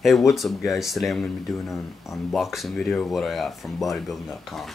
Hey, what's up guys? Today I'm going to be doing an unboxing video of what I got from bodybuilding.com.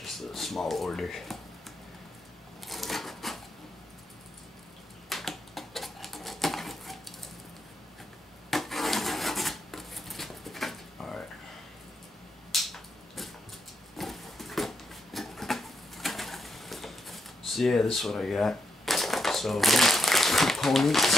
Just a small order. Alright. So yeah, this is what I got. So, components.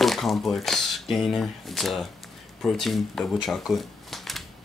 for Complex Gainer. It's a protein double chocolate.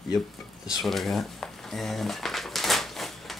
Yep, this is what I got. And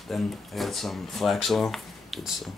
then I got some flax oil. It's uh,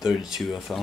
32 FL.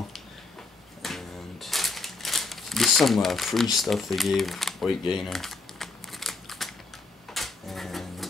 And this is some uh, free stuff they gave Weight Gainer. And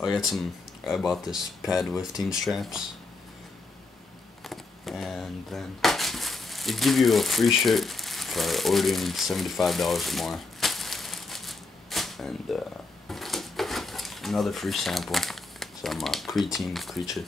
uh, I got some. I bought this pad lifting straps. And then they give you a free shirt for ordering $75 or more. And uh, another free sample. Some uh, creatine creature.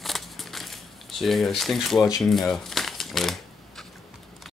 So yeah guys, thanks for watching. Uh.